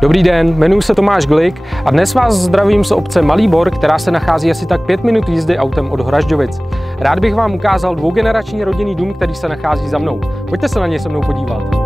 Dobrý den, jmenuji se Tomáš Glik a dnes vás zdravím z obce Malý Bor, která se nachází asi tak 5 minut jízdy autem od Horažďovic. Rád bych vám ukázal dvougenerační rodinný dům, který se nachází za mnou. Pojďte se na něj se mnou podívat.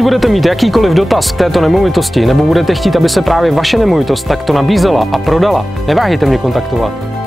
Pokud budete mít jakýkoliv dotaz k této nemovitosti nebo budete chtít, aby se právě vaše nemovitost takto nabízela a prodala, neváhejte mě kontaktovat.